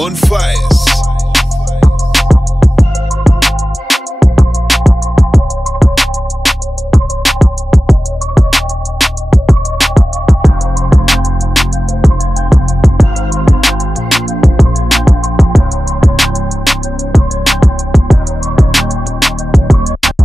on fires.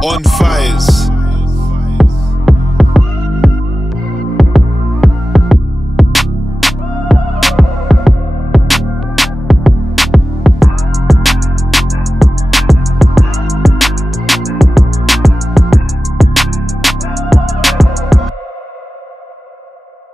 On fires.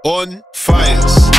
On fires.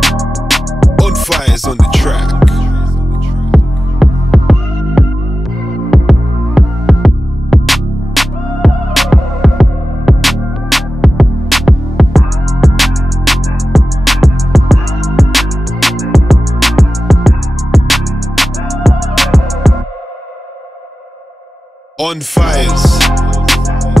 On fires.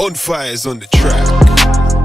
On fires on the track.